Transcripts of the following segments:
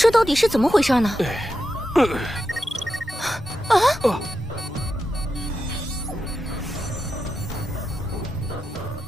这到底是怎么回事呢？啊！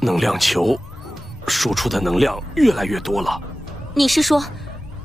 能量球输出的能量越来越多了。你是说，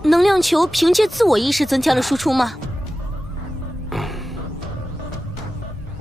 能量球凭借自我意识增加了输出吗？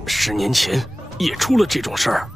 十年前也出了这种事儿。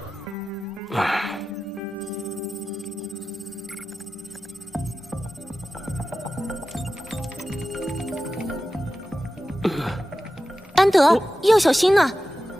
安德，要小心呐！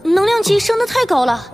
能量级升得太高了。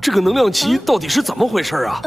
这个能量级到底是怎么回事啊？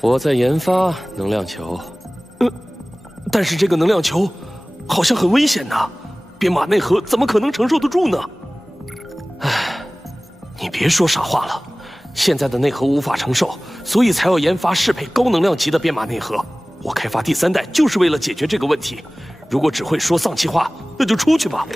我在研发能量球。嗯，但是这个能量球好像很危险呐，编码内核怎么可能承受得住呢？唉，你别说傻话了，现在的内核无法承受，所以才要研发适配高能量级的编码内核。我开发第三代就是为了解决这个问题。如果只会说丧气话，那就出去吧。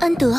安德。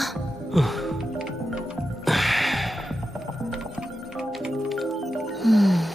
嗯。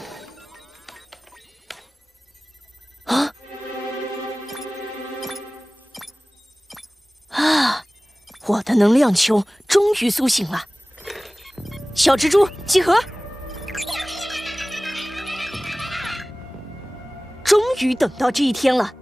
啊！啊！我的能量球终于苏醒了。小蜘蛛集合。终于等到这一天了。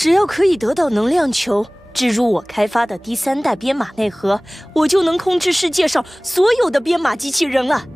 只要可以得到能量球，植入我开发的第三代编码内核，我就能控制世界上所有的编码机器人了。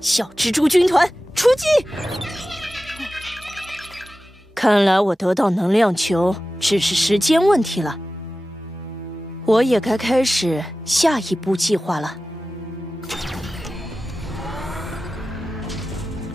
小蜘蛛军团出击！看来我得到能量球只是时间问题了。我也该开始下一步计划了。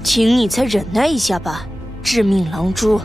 请你再忍耐一下吧。致命狼蛛。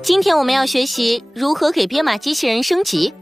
今天我们要学习如何给编码机器人升级。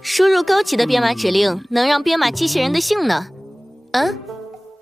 输入高级的编码指令，能让编码机器人的性能……嗯，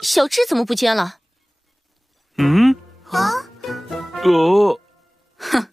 小智怎么不见了？嗯？啊？哦？哼，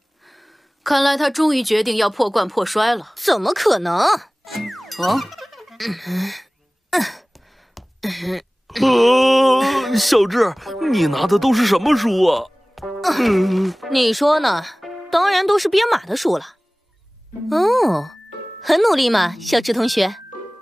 看来他终于决定要破罐破摔了。怎么可能？哦？啊，小智，你拿的都是什么书啊？嗯你说呢？当然都是编码的书了。哦，很努力嘛，小智同学。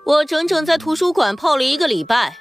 我整整在图书馆泡了一个礼拜。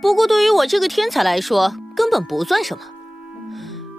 不过对于我这个天才来说，根本不算什么。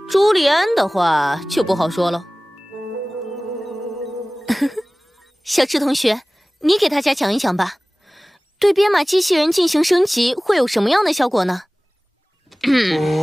朱利安的话就不好说了。小智同学，你给大家讲一讲吧。对编码机器人进行升级会有什么样的效果呢？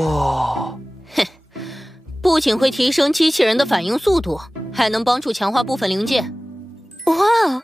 哇，嘿，不仅会提升机器人的反应速度，还能帮助强化部分零件。哇，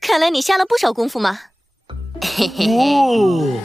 看来你下了不少功夫嘛。嘿嘿嘿。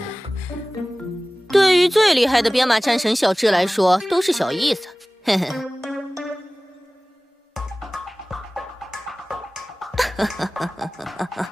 对于最厉害的编码战神小智来说，都是小意思。嘿嘿。哈哈哈哈哈哈！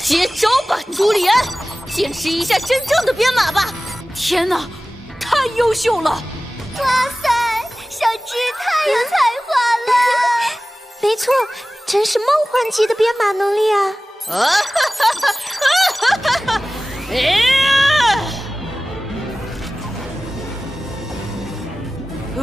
接招吧，朱利安，见识一下真正的编码吧！天哪，太优秀了！哇塞，小智太有才华了！没错，真是梦幻级的编码能力啊！啊哈哈哈！哈哈哈！哎呀！啊！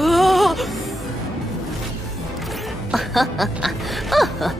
哈哈哈哈哈！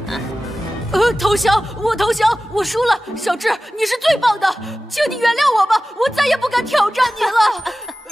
呃，投降！我投降！我输了。小智，你是最棒的，请你原谅我吧，我再也不敢挑战你了。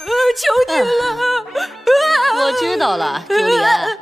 呃，求你了。我知道了，朱莉安。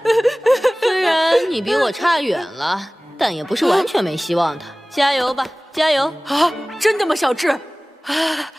虽然你比我差远了，但也不是完全没希望的。加油吧，加油！啊，真的吗，小智？啊，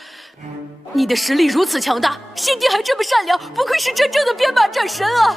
你的实力如此强大，心地还这么善良，不愧是真正的编码战神啊！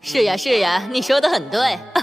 是呀是呀，你说的很对。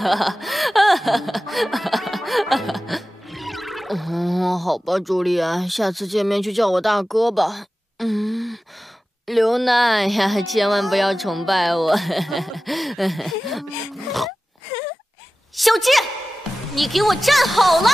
嗯，好吧，朱莉安，下次见面就叫我大哥吧。嗯，刘娜呀，千万不要崇拜我。小智，你给我站好了。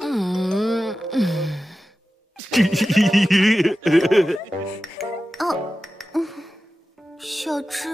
嗯嗯。哦。小智，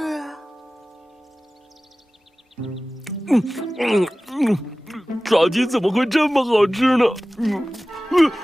嗯嗯嗯，炸鸡怎么会这么好吃呢？嗯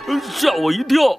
呃，吓我一跳。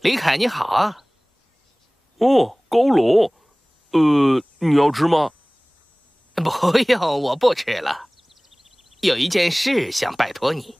嘿，李凯你好啊。哦，高龙，呃，你要吃吗？不用，我不吃了。有一件事想拜托你。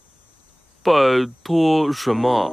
拜托什么？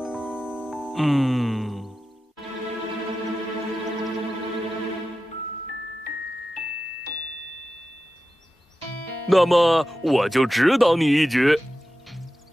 嗯。那么我就指导你一局。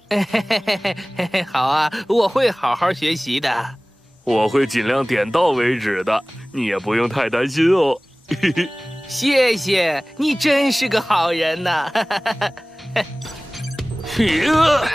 嘿嘿嘿嘿嘿嘿，好啊，我会好好学习的。我会尽量点到为止的，你也不用太担心哦。嘿嘿，谢谢你，真是个好人呐。哈哈哈哈嘿，呃，呃，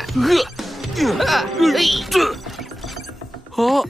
这，啊，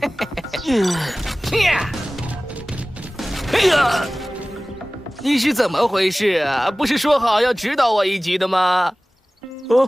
呀，哎呀！你是怎么回事啊？不是说好要指导我一局的吗？啊，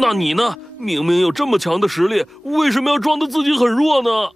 那你呢？明明有这么强的实力，为什么要装的自己很弱呢？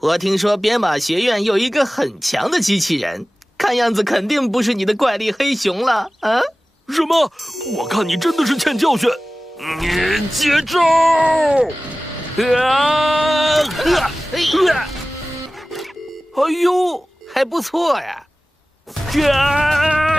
我听说编码学院有一个很强的机器人，看样子肯定不是你的怪力黑熊了啊！什么？我看你真的是欠教训！你接招！啊！哎呦，还不错呀！啊！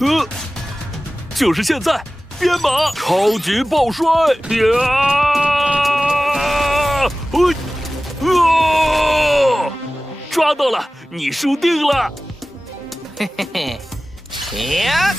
呃，就是现在，编码超级爆摔！啊！抓到了，你输定了！嘿嘿嘿！呀！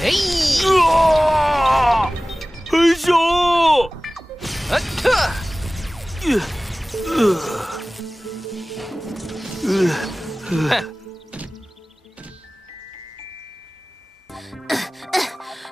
哎呀！黑熊！啊特！呃呃。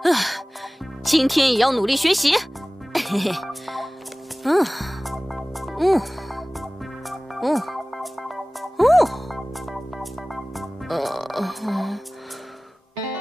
嗯，今天也要努力学习。嘿嘿，嗯，嗯，嗯，嗯，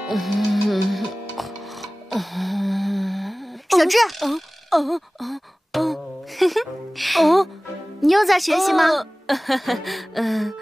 嗯，嗯，小智，嗯，嗯，嗯，嗯，嘿嘿，哦，你又在学习吗？嗯。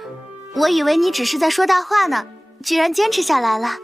我以为你只是在说大话呢，居然坚持下来了，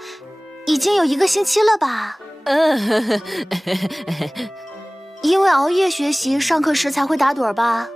已经有一个星期了吧？嗯，因为熬夜学习，上课时才会打盹吧？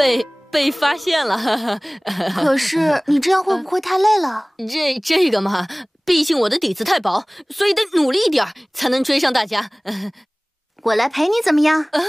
被被发现了。可是你这样会不会太累了？这这个嘛，毕竟我的底子太薄，所以得努力一点才能追上大家。我来陪你怎么样？啊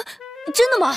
真的吗？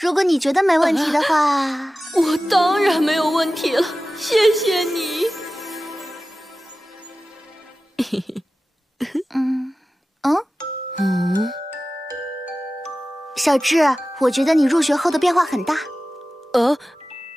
如果你觉得没问题的话，我当然没有问题了。谢谢你。嗯嗯嗯，小智，我觉得你入学后的变化很大。呃，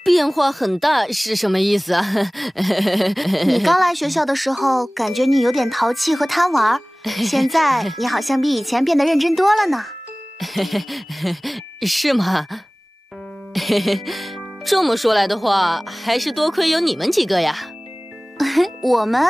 变化很大是什么意思啊？你刚来学校的时候，感觉你有点淘气和贪玩，现在你好像比以前变得认真多了呢。是吗？这么说来的话，还是多亏有你们几个呀。我们？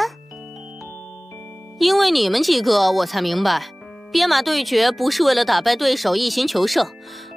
因为你们几个，我才明白，编码对决不是为了打败对手一心求胜，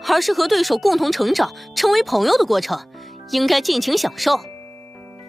而是和对手共同成长、成为朋友的过程，应该尽情享受。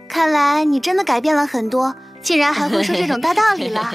看来你真的改变了很多，竟然还会说这种大道理了。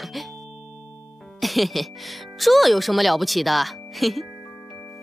嘿嘿，这有什么了不起的？嘿嘿。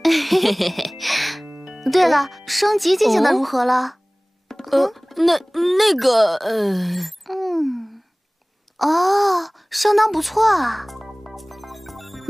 嘿嘿嘿，对了，升级进行的如何了？呃，那那个，呃，嗯，哦，相当不错啊。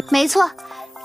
没错，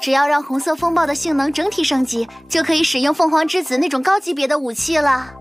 只要让红色风暴的性能整体升级，就可以使用凤凰之子那种高级别的武器了。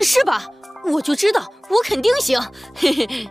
是吧？我就知道，我肯定行。嘿嘿。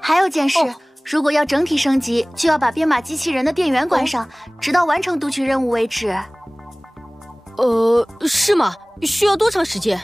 还有件事。如果要整体升级，就要把编码机器人的电源关上，直到完成读取任务为止。呃，是吗？需要多长时间？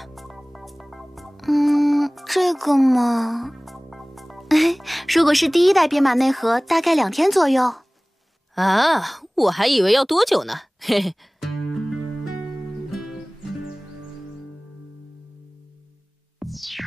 嗯，这个嘛，如果是第一代编码内核，大概两天左右。啊，我还以为要多久呢。嘿嘿。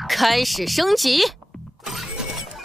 开始升级。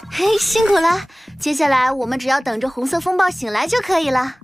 嘿，辛苦了。接下来我们只要等着红色风暴醒来就可以了。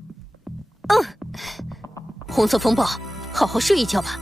嗯，红色风暴，好好睡一觉吧。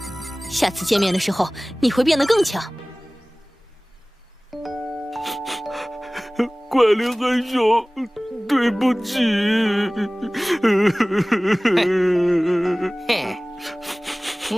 下次见面的时候，你会变得更强。怪力黑熊，对不起。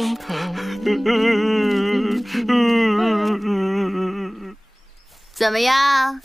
怎么样？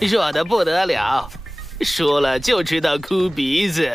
弱的不得了，输了就知道哭鼻子。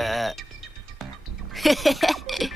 嘿嘿嘿，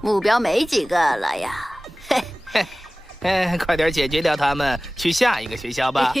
目标没几个了呀。哎，快点解决掉他们，去下一个学校吧。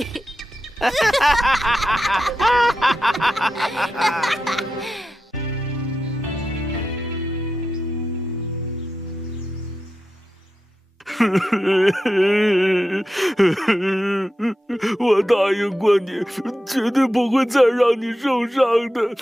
我答应过你，绝对不会再让你受伤的。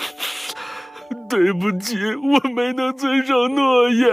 对不起，我没能遵守诺言。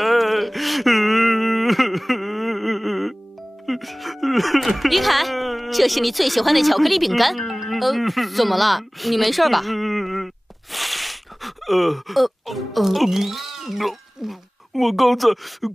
李凯，这是你最喜欢的巧克力饼干。呃，怎么了？你没事吧？呃呃呃。我刚才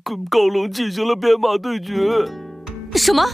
跟高龙进行了编码对决。什么？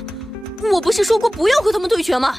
我不是说过不要和他们对决吗？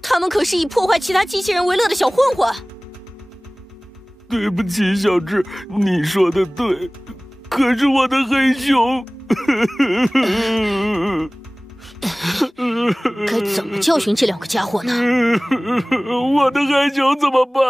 他们可是以破坏其他机器人为乐的小混混。对不起，小智，你说的对。可是我的黑熊，该怎么教训这两个家伙呢？我的黑熊怎么办？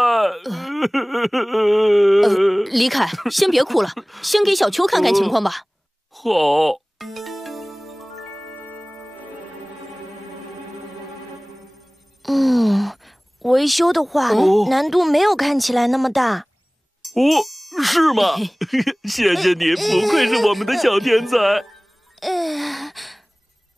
呃，李凯，先别哭了，先给小秋看看情况吧。好。嗯，维修的话，难度没有看起来那么大。哦，是吗？谢谢你，不愧是我们的小天才。呃，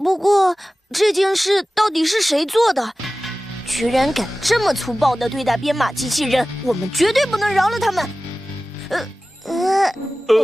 不过这件事到底是谁做的？居然敢这么粗暴的对待编码机器人，我们绝对不能饶了他们。呃呃呃，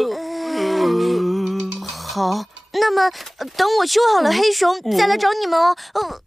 好，那么等我修好了黑熊，再来找你们哦。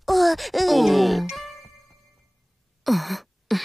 呃呃呃。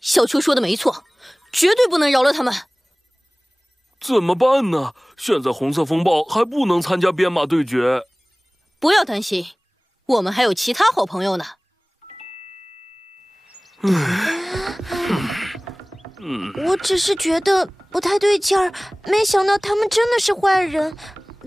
小秋说的没错。绝对不能饶了他们！怎么办呢？现在红色风暴还不能参加编码对决。不要担心，我们还有其他好朋友呢。嗯，我只是觉得不太对劲儿，没想到他们真的是坏人。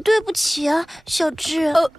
对不起啊，小智。呃，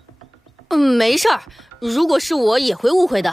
嗯，没事儿。如果是我，也会误会的。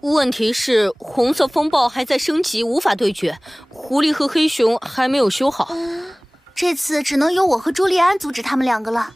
问题是红色风暴还在升级，无法对决。狐狸和黑熊还没有修好，这次只能由我和朱利安阻止他们两个了。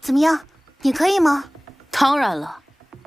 怎么样，你可以吗？当然了，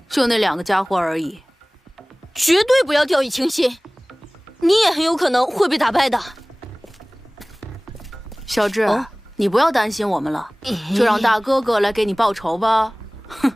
就那两个家伙而已。绝对不要掉以轻心，你也很有可能会被打败的。小智，你不要担心我们了，就让大哥哥来给你报仇吧。哼。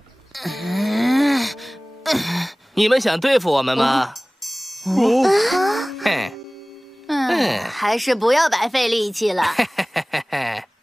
你们想对付我们吗？嘿，嗯，还是不要白费力气了。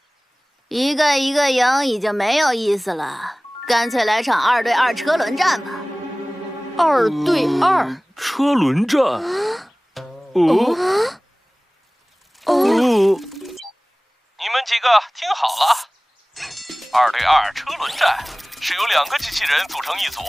一个一个赢已经没有意思了，干脆来场二对二车轮战吧。二对二车轮战？哦哦！你们几个听好了，二对二车轮战是由两个机器人组成一组。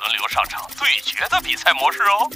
轮流上场对决的比赛模式哦，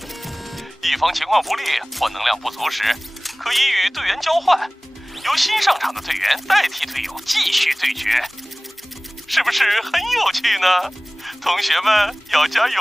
一方情况不利或能量不足时，可以与队员交换，由新上场的队员代替队友继续对决，是不是很有趣呢？同学们要加油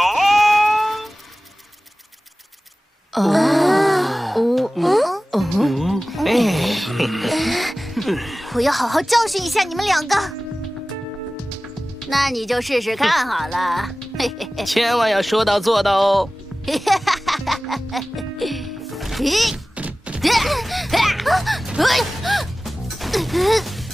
哦！哦哦哦！哎，我要好好教训一下你们两个。那你就试试看好了。千万要说到做到哦！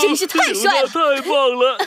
真是太帅了！太棒了！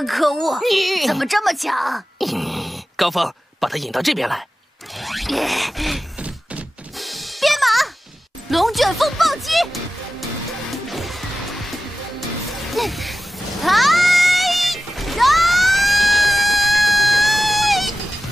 可恶，怎么这么强？高峰，把他引到这边来。编码，龙卷风暴击。嗨，呀，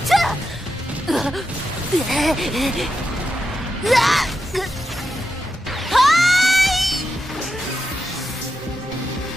这，呃，哎，哎，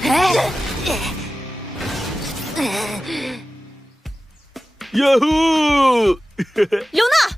嗨，哎。呼！刘娜，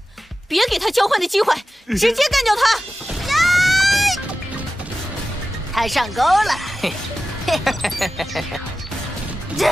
别给他交换的机会，直接干掉他！他上钩了。这。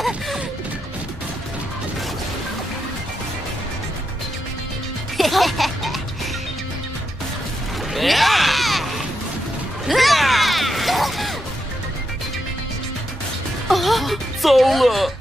啊！糟了！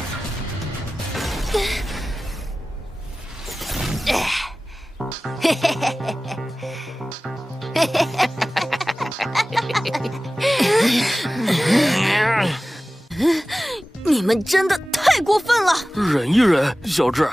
真的太过分了！忍一忍，小智，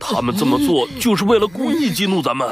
他们这么做 就是为了故意激怒咱们。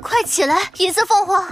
快起来，银色凤凰！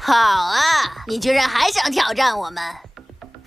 好啊，你居然还想挑战我们！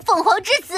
凤凰之子，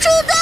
出动！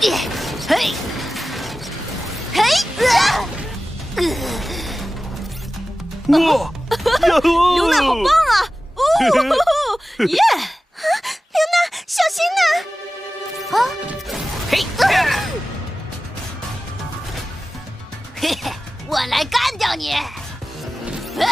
嘿，嘿，哇！刘娜好棒啊！哦，耶！刘娜，小心呐！啊！嘿，嘿嘿，我来干掉你！哎，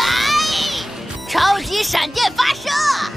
超级闪电发射！啊！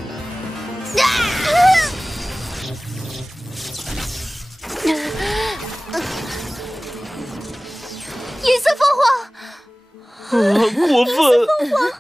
凤凰，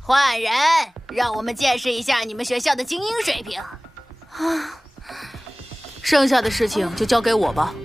换人，让我们见识一下你们学校的精英水平。啊，剩下的事情就交给我吧。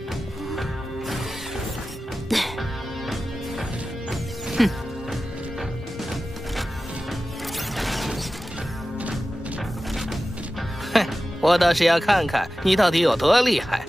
我倒是要看看你到底有多厉害！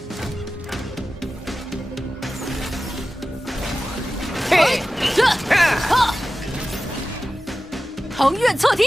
腾跃侧踢，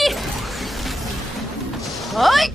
哎，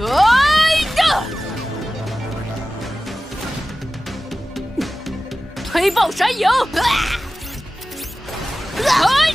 哎呀，推爆闪影，哎，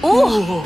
哦。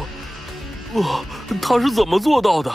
哇，他是怎么做到的？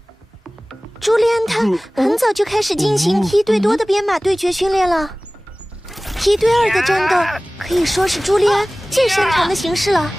朱利安他很早就开始进行一对多的编码对决训练了，一对二的战斗可以说是朱利安最擅长的形式了。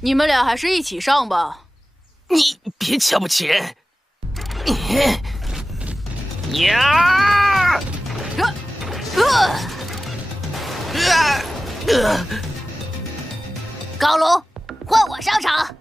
你们俩还是一起上吧。你别瞧不起人。呀！高龙，换我上场。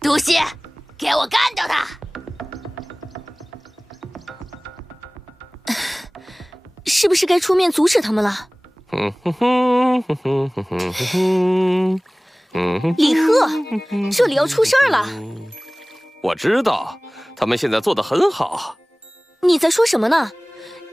毒蝎，给我干掉他！是不是该出面阻止他们了？李贺，这里要出事儿了！我知道，他们现在做的很好。你在说什么呢？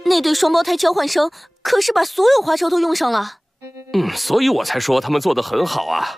那对双胞胎交换生可是把所有花招都用上了。嗯，所以我才说他们做的很好啊，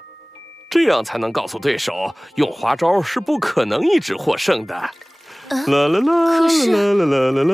这样才能告诉对手，用花招是不可能一直获胜的。啦啦啦！可是啦啦啦啦啦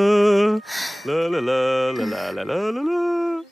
啦啦啦啦啦啦啦！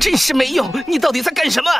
真是没用！你到底在干什么？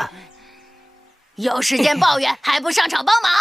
有时间抱怨还不上场帮忙？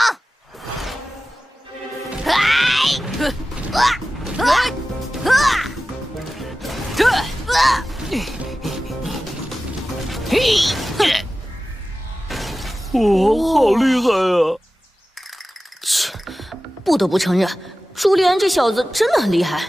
哎！啊！啊！啊！这！嘿！哇，好厉害啊！切，不得不承认，朱利安这小子真的很厉害。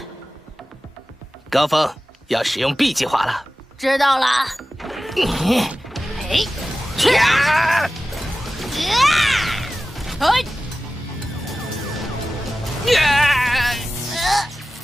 高峰要使用 B 计划了。知道了。哎！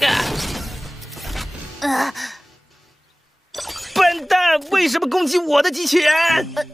呀！哎！笨蛋！为什么攻击我的机器人？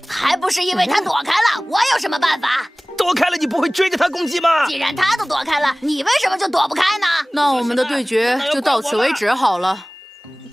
还不是因为他躲开了，我有什么办法？躲开了你不会追着他攻击吗？既然他都躲开了，你为什么就躲不开呢？那我们的对决就到此为止好了。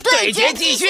对决继续，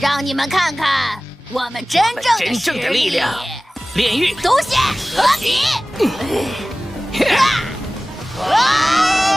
让你们看看我们真正的真正的力量。炼狱，毒蝎，合体。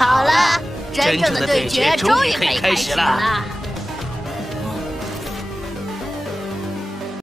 好了，真正的对决终于可以开始了。